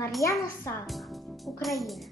Мар'яна Савка, Україна.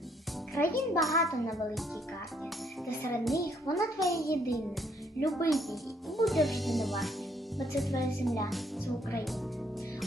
Країн багато на великій карті, та серед них вона твоя єдина. Люби її і завжди не варті, бо це твоя земля, це Україна.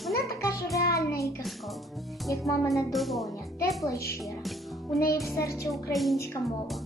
Вона така ж реальна і казкова, як мамина долоня, тепла й щира. У неї в серці українська мова,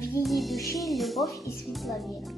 в її душі любов і світла віра.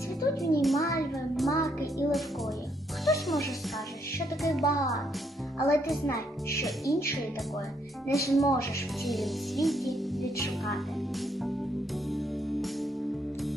Цвітуть в ній мальви, маки і левкої. Хтось може скаже, що таких багато, але ти знай, що іншої такої не зможеш в цілім світі відшукати.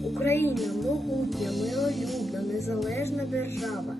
Україна могутня, миролюбна, незалежна держава,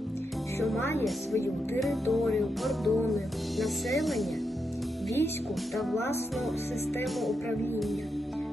що має свою територію, кордони, населення, військо та власну систему управління.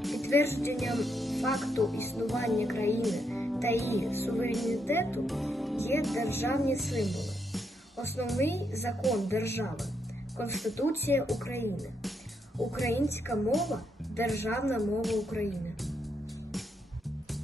Підтвердженням факту існування країни та її суверенітету є державні символи. Основний закон держави Конституція України. Українська мова державна мова України.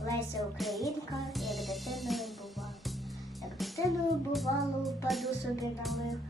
Леся Українка, як дитиною бувало. Як дитиною бувало, впаду собі на мив,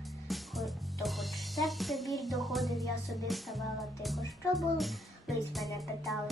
то хоч серце біль доходив, я собі ставала тихо. Що було? Лись мене питали,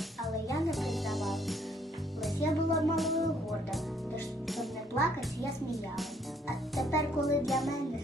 плакати, я сміялась. А тепер, коли для мене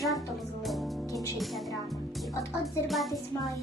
жартом злим кінчиться драма, і от-от зірватись має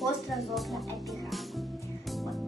гостра зокна епіграма.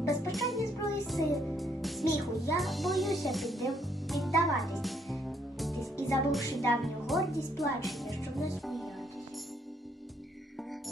Безпечення зброї сил, сміху, я боюся піддив, піддаватись. І забувши давню гордість, плачення, щоб не сміятись.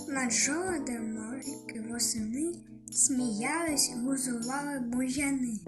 Над жолодом морки восени сміялись, гузували бур'яни.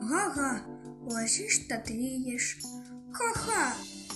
Га-га, лежиш та трієш. Ха-ха,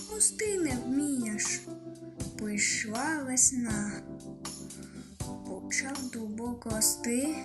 пусти не вмієш. Прийшла весна. Почав дубок рости,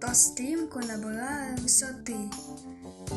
та стрімко набирає висоти.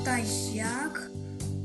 Та як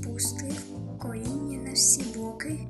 пустив коріння на всі боки,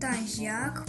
та як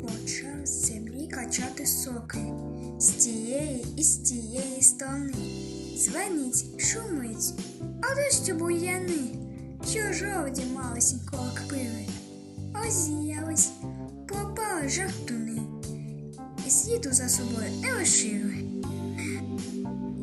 почав з землі качати соки з тієї і з тієї сторони. Звенить, шумить, а де ще бур'яни, що жовті малесенького кпили. Озіялись, пропали жартуни, і сліду за собою не лишили.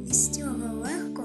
І з цього легко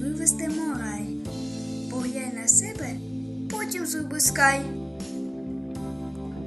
вивести мораль. Поглянь на себе, потім зуби скай.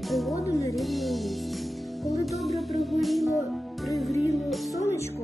Пригоду на рівному місці. Коли добре пригоріло, пригріло сонечко,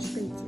мешканців,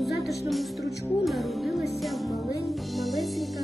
у затишному стручку народилася малесенька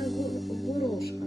горошка.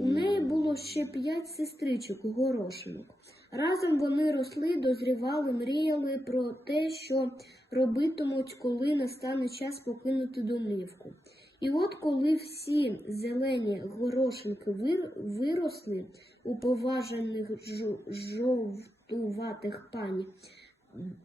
У неї було ще п'ять сестричок горошинок. Разом вони росли, дозрівали, мріяли про те, що робитимуть, коли настане час покинути домівку. І от коли всі зелені горошинки виросли у поважаних жу- жовтуватих пані,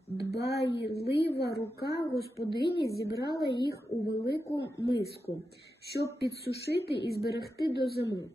дбайлива рука господині зібрала їх у велику миску, щоб підсушити і зберегти до зими.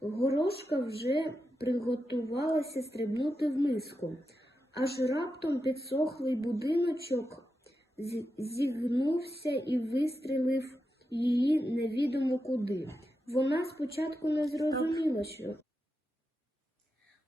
Горошка вже приготувалася стрибнути в миску, аж раптом підсохлий будиночок зігнувся і вистрілив її невідомо куди. Вона спочатку не зрозуміла, що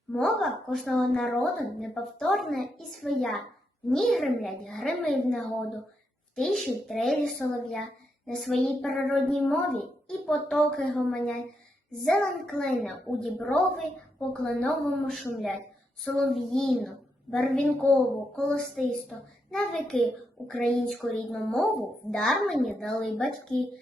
Мова кожного народу неповторна і своя. В ній гримлять грими в негоду, в тиші трелі солов'я, на своїй природній мові і потоки гомонять. Зелень клине у діброви по кленовому шумлять, солов'їну, барвінкову, колостисто, на віки українську рідну мову в дар мені дали батьки.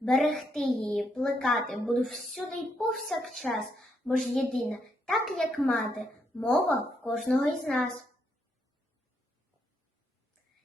Берегти її, плекати буду всюди й повсякчас, бо ж єдина, так як мати, мова кожного із нас.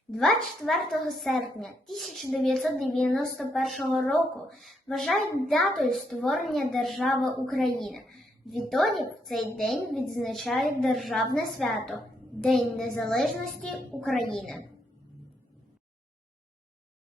24 серпня 1991 року вважають датою створення держави Україна. Відтоді в цей день відзначають державне свято День Незалежності України.